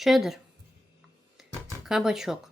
чеддер, кабачок,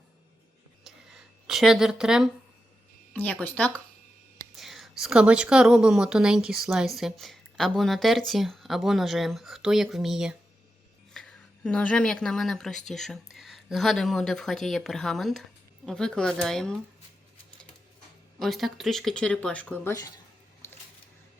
чеддер трем. Якось так. З кабачка робимо тоненькі слайси. Або на терці, або ножем. Хто як вміє. Ножем, як на мене, простіше. Згадуємо, де в хаті є пергамент. Викладаємо. Ось так трішки черепашкою, бачите?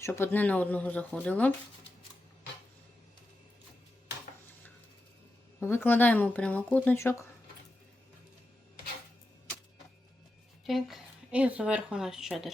Щоб одне на одного заходило. Викладаємо прямокутничок. Так, і зверху наш чеддер.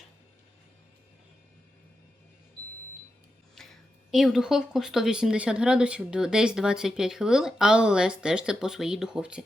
І в духовку 180 градусів, десь 25 хвилин, але стежте по своїй духовці.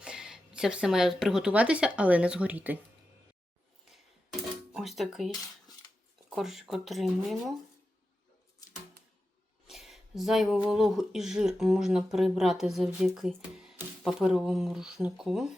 Це все має приготуватися, але не згоріти. Ось такий коржик отримуємо. Зайву вологу і жир можна прибрати завдяки паперовому рушнику.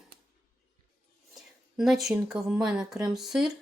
Начинка в мене крем-сир,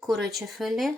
куряче філе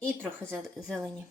і трохи зелені.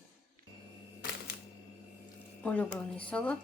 Улюблений салат.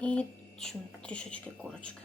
І трішечки курочки.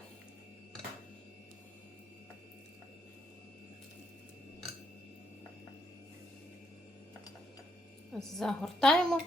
Загортаємо.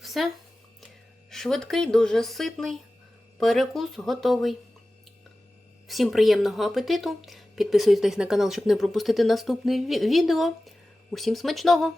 Все. Швидкий, дуже ситний. Перекус готовий. Всім приємного апетиту. Підписуйтесь на канал, щоб не пропустити наступне відео. Усім смачного!